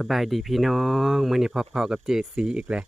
สบายดีพี่น้องมื่อนี้พอพอๆกับเจสีอีกแล้ว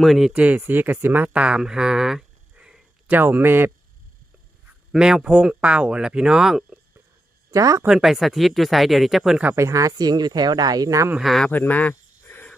มื่อนี้เจสีกับสิมาตามหา เจ้าแม่แมวโพงเป่าล่ะพี่น้องจักเพิ่นไปสถิตอยู่ไสเดี๋ยวนี้จักเพิ่นขับไปหาเสียงอยู่แถวใดน้ำหาเพิ่นมา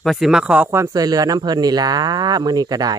ว่าสิมาขอความช่วยเหลือน้ำเพิ่นนี่ล่ะมื่อนี้ก็ได้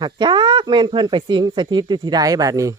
หากจักแม่นเพิ่นไปสิงสถิตอยู่ที่ใดบัดนี้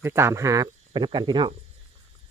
ไปตามหาไปนับกันพี่น้อง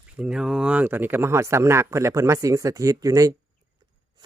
พี่น้อง ตอนนี้ก็มาหอดสำนักเพิ่นแหละเพิ่นมาสิงสถิตอยู่ใน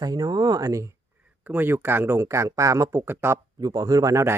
ไซนออันนี้ก็มาอยู่กลางดงกลางป่ามาปลูกกระต๊อบอยู่ป่อฮื้อบ้านเนาใด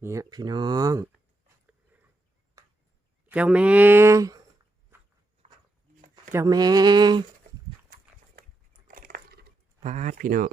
เนี่ยพี่น้อง เจ้าแม่ เจ้าแม่ปาดพี่น้อง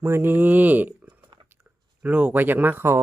เมื่อนี้ลูกว่าอยากมาขอ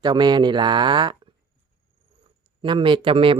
เจ้าแม่นี่ละน้ำเมเจ้าแม่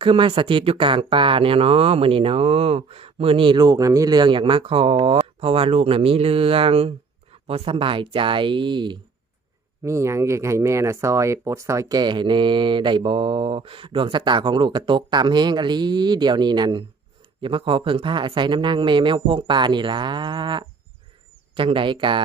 คือมาสถิตอยู่กลางป่าเนี่ยเนาะมื้อนี้เนาะมื้อนี้ลูกน่ะมีเรื่องอยากมาขอ เพราะว่าลูกน่ะมีเรื่องบ่สำบายใจ มีหยังอยากให้แม่น่ะซอยปลดซอยแก้ให้แน่ได้บ่ดวงชะตาของลูกก็ตกตามแห้งอลีเดี๋ยวนี้นั่นอย่ามาขอเพิ่งผ้าอาศัยน้ำนางแม่แมวโพงป่านี่ล่ะจังใดกะ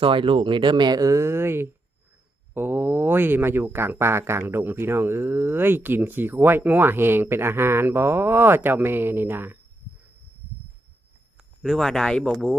ซอยลูกนี่เด้อแม่เอ้ย โอ้ย มาอยู่กลางป่ากลางดงพี่น้อง เอ้ย กินขี้ควายงัวแหงเป็นอาหารบ่เจ้าแม่นี่นะหรือว่าใดบ่บุ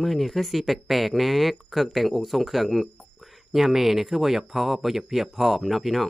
มื่อเนี่ยคือสีแปลกๆนะเครื่องแต่งองค์ทรงเครื่องย่าแม่เนี่ยคือบ่อยากพอบ่อยากเพียบพร้อมเนาะพี่น้อง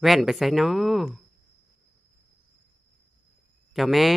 แว่นไปใส่เนาะเจ้าแม่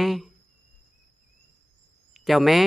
เจ้าแม่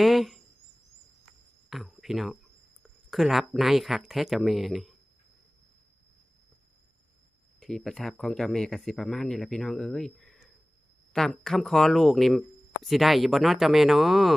อ้าวพี่น้อง คือรับนายคักแท้เจ้าแม่นี่ ที่ประทับของเจ้าแม่กับสิประมาณนี่แหละพี่น้องเอ้ย ตามคำขอลูกนี่สิได้อยู่บ่เนอเจ้าแม่เนาะ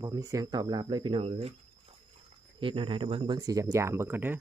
บ่มีเสียงตอบรับเลยพี่น้องเอ้ยเฮ็ดนวไหนเดี๋ยวเบิ่งเบิ่งสิยามๆเบิ่งก่อนเด้อ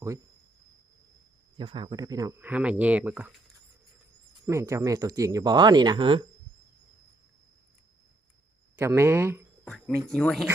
โอ้ยอย่าฝากก็ได้พี่น้องห้าม่แยกมันก่อนแม่นเจ้าแม่ตัวจริงอยู่บ่นี่นะฮะ เจ้าแม่ไม่จิ้วให้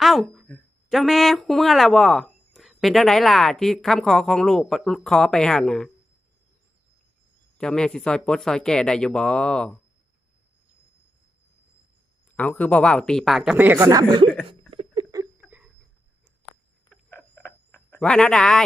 เอ้า เจ้าแม่หูเมื่อละบ่เป็นจังไดล่ะที่คำขอของลูกขอไปหันนะเจ้าแม่สิซอยปลดซอยแก่ได้อยู่บ่เอาคือบ่เว้าตีปากเจ้าแม่ก็นับว่านะได้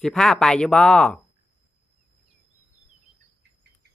สิพาไปอยู่บ่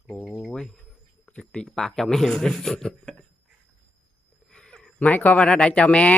โอ้ยจะติปากเจ้าแม่เลยหมายความว่านะได้เจ้าแม่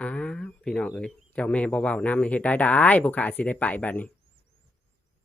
อ้าพี่น้องเอ้ยเจ้าแม่บ่เว้านำเฮ็ดได้ได้ผู้ขาสิได้ไปบัดนี้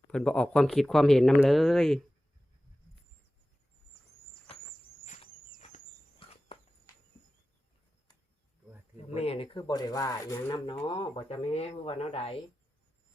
เพิ่นบ่ออกความคิดความเห็นน้ำเลยแม่นี่คือบ่ได้ว่าอหยังน้ำเนาะบ่จะแม่ผู้ว่าเนาะใด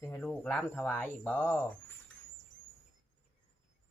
สิให้ลูกล้ำถวายอีกบ่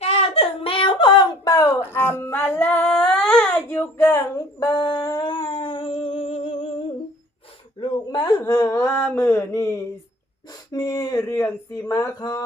ก้าวถึงแมวพงเป่าอัมมาลาอยู่กังบังลูกมาหามื้อนี้มีเรื่องสิมาขอ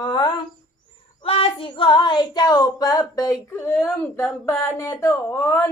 ว่าสิขอให้เจ้าปะไปคืมตำบานแน่ตน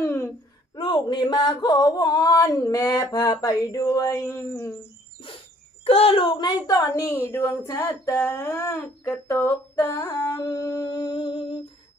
ลูกนี่มาขอวอน แม่พาไปด้วย คือลูกในตอนนี้ดวงชะตากระตกตาม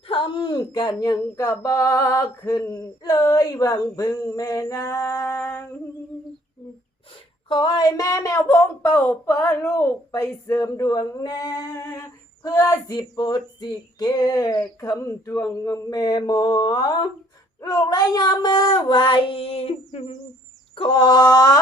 ทำกันยังกระบอกขึ้น เลยหวังพึ่งแม่นางขอให้แม่แมวพงเป่าเพื่อลูกไปเสริมดวงแน่เพื่อสิปดสิเกคำทวงแม่หมอ ลูกและยามมือไหว ขอ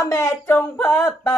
แม่จงเพาไป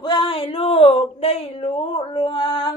เพื่อให้ลูกได้รู้ลวง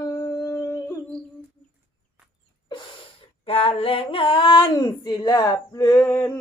การแรงงานสิลับเลือน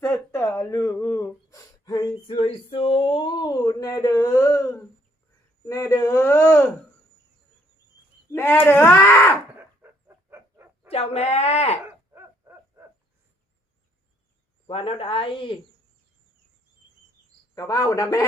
สตาลูก ให้สวยสู้แน่เด้อแน่เด้อแน่เด้อเจ้าแม่ ว่าแนวใดก็เว้า นะแม่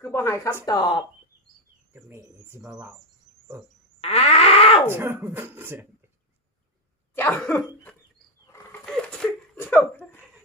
คือบ่ให้คำตอบจะแม่สิบ่เว้าอ้าวเจ้า เจ้า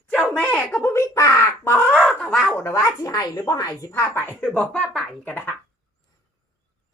เจ้าแม่ก็บ่มีปากบอกก็เว้านะว่าสิให้หรือบ่ให้สิพาไปบ่พาไปก็ได้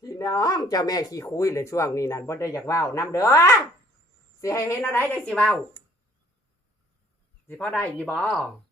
พี่น้องเจ้าแม่ขี้คุยเลยช่วงนี้นั่นบ่ได้อยากเว้านํเด้อสิให้เห็นอะไรจังสิเว้าสิพอได้อีบ่เจ้า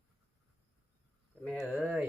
แม่เอ้ย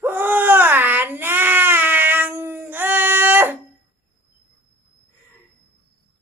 ผัวนางเออ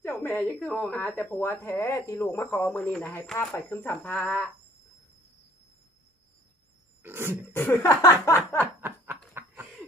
เจ้าแม่ยังคือห้องหา แต่ผัวแท้ที่ลูกมาขอมือนี้นะให้ภาพไปขึ้นสัมภา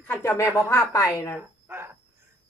ขันเจ้าแม่บ่พาไปนะ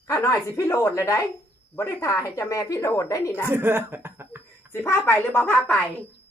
ข้าน้อยสิพี่โลดเลยได้บ่ได้ทาให้เจ้าแม่พี่โลดได้นี่นะ สิพาไปหรือบ่พาไปส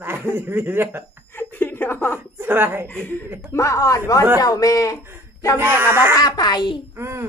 บายดีพี่เด้อพี่น้อง สบายดีมาอ่อนวอนเจ้าแม่ เจ้าแม่ก็บ่พาไป อืม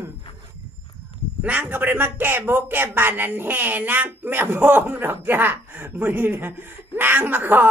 นางก็บ่ได้มาแก้โบกแก้บานอันแห่นางแม่โพงดอกจ้ามื้อนี้นะนางมาขอ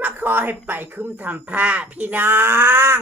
มาขอให้ไปคุ้มทำผ้าพี่น้อง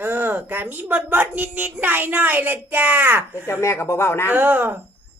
เออก็มีบทบทนิดนิดๆหน่อยหน่อยๆเลยจ้าแต่เจ้าแม่ก็บ่เว้านะ เออ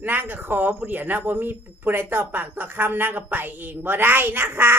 นางก็ขอผู้เดียวนะบ่มีผู้ใดต่อปากต่อคำนางก็ไปเองบ่ได้นะคะ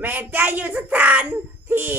แม่จ้าอยู่สถานที่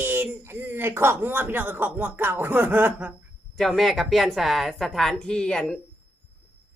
ขอกงัวพี่น้องเออขอกงัวเก่า เจ้าแม่ก็เปลี่ยนสถสถานที่อัน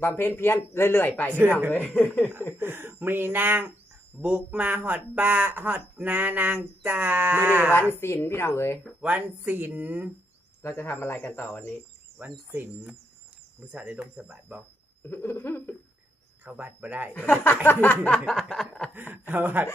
บำเพ็ญเพียรเรื่อยๆไปพี่น้องเลย มีนางบุกมาฮอดบ้าฮอดนานางจ้ามื่อนี้วันศิลพี่น้องเลยวันศิล เราจะทำอะไรกันต่อวันนี้ วันศิลมุสาได้ลงสบายบอก เข้าบัตรมาได้เข้าบัตร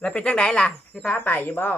แล้วเป็นจังไดล่ะสิพาไปอยู่บ่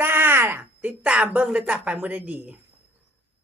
จ้าน่ะ ติดตามเบิ้งแล้วจับไปมือได้ดี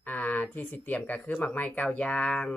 อ่า ที่สิเตรียมก็คือหมักไม้เก้าอย่าง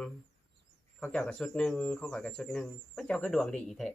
ของเจ้ากับชุดหนึ่งของข่อยกับชุดหนึ่งก็เจ้าก็ดวงดีอีแท้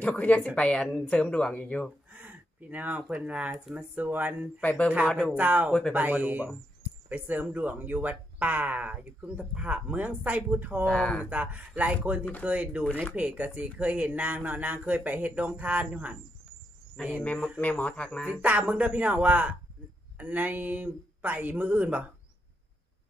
เจ้าก็ยังสิไปอันเสริมดวงอีกอยู่ พี่น้องเพิ่นว่าสิมาส่วนไปเบิ่งหมอดูข้าพเจ้าโอ้ยไปเบิ่งหมอดูบ่ ไปเสริมดวงอยู่วัดป่า อยู่คุ้มตะพะเมืองไส้ผู้ทองจ้าหลายคนที่เคยดูในเพจก็สิเคยเห็นนางเนาะนางเคยไปเฮ็ดโรงทานอยู่หั่น อันนี้แม่หมอแม่หมอทักมาติดตามเบิ่งเด้อพี่น้องว่า ในไปมืออื่นบ่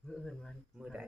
มื้ออื่นวันมื้อใด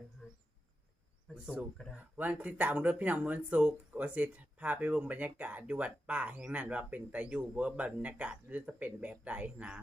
วันศุกร์ก็ได้ วันติดตามเบิ่งเด้อพี่น้องมื้อวันศุกร์ว่าสิ พาไปเบิ่งบรรยากาศอยู่วัดป่าแห่งนั้นว่าเป็นตาอยู่บ่ว่าบรรยากาศหรือจะเป็นแบบใดนะ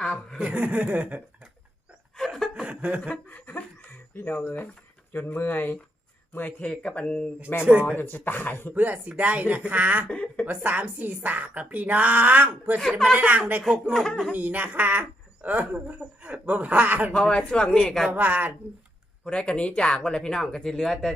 อ้าวพี่น้องเอ้ยจนเมื่อย เมื่อยเทคกับอันแม่หมอจนสิตาย เพื่อสิได้นะคะว่าสามสี่สากกับพี่น้อง เพื่อจะได้มาได้นั่งได้คกมุกอยู่นี่นะคะเออบ่ผ่านเพราะว่าช่วงนี้ก็บ่ผ่านผู้ใดกันนี้จากวันละพี่น้องก็สิเหลือแต่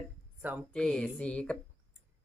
สองเจสีกับ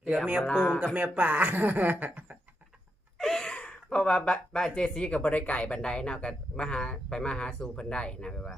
เหลือแมวปูกับแมวป่า เพราะว่าบ้าบ้านเจสีกับบริไก่บันไดเนาะก็มาหาไปมาหาสู่เพิ่นได้นะแบบว่า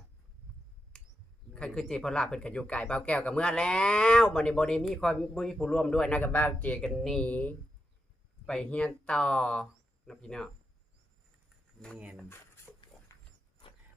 คันคือเจพลาเพิ่นก็อยู่ไก่เบาแก้วกับเมื่อแล้วบ่ได้บ่ได้มีความบ่มีผู้ร่วมด้วยนะกับบ้าวเจกันหนีไปเฮียนต่อนะพี่น้องแม่น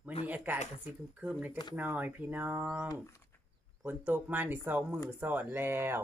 มื้อนี้อากาศก็สิครึมๆในจักหน่อยพี่น้องฝ นตกมานี่สองมื้อซ้อนแล้ว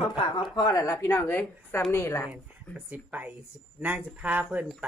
หอมปากหอมคอแล้วล่ะพี่น้องเอ้ยซ้ำนี่ล่ะแม่นก็สิไปสินางสิพาเพิ่นไป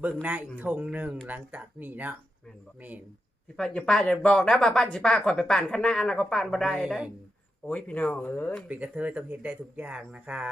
เบิ่งหน้าอีกอืมธงหนึงหลังจากนี้เนาะแม่นบ่แม่นสิป้าอย่าป้าจะบอกนะว่าป้าสิป้าข่อยไปป่านข้างหน้านะก็ป่านบ่ได้ได้แม่นโอ้ยพี่น้องเอ้ยเป็นกระเทยต้องเฮ็ดได้ทุกอย่างนะคะ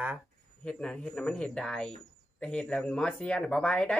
เฮ็ดน่ะเฮ็ดน่ะมันเฮ็ดได้แต่เฮ็ดแล้วหมอเสียน่ะบ่ไหวได้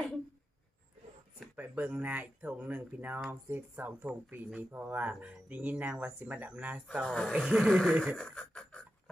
สิไปเบิ่งนาอีกธงหนึ่งพี่น้องเซตสองธงปีนี้เพราะว่าได้ยินนางว่าสิมาดับหน้าซอยถ้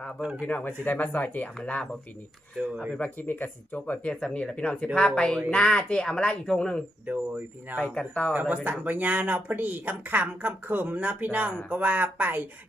าเบิ่งพี่น้องว่าสิได้มาซอยเจอมราบ่ปีนี้โดเอายเป็นว่าคลิปนี้ก็สิจบไว้เพียงส่ำนี้แหละพี่น้องสิโดยพาไปหน้าเจอมราอีกทงหนึงโดยพี่น้องไปกันต่อกับเลยบสันพี่น้องปัญญาเนาะพอดีคำคำคำขมเนาะพี่น้องจ้า ก็ว่าไป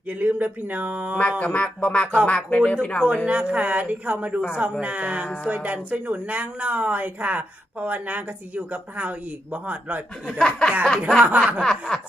อย่าลืมเด้อพี่น้องมากก็มากบ่มากขก็อบมากคุณเด้อทุกพี่น้องคนเด้อ นะคะที่เข้ามาดูฝากช่องด้วยนางจ้า ช่วยดันช่วยหนุนนางหน่อยค่ะ เพราะว่านางก็สิอยู่กับเฮาอีกบ่ฮอดร้อยปีดอกจ้าพี่น้อง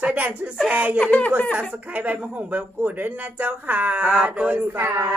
ช่วยดันช่วยแชร์อย่าลืมกด Subscribe ใบมะฮุงใบมะกรูดด้วยนะเจ้าค่ะขอบคุณค่ะ โดยสวัส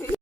ดี